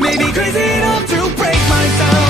made me crazy enough to break myself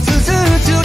自责如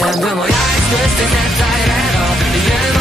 全部燃やし尽くして絶対例の理由も